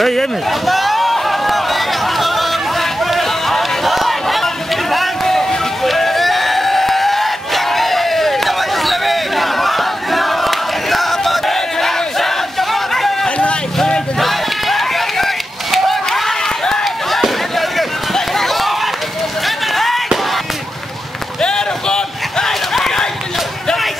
اي يمن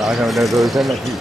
然后下面这都是真的屁。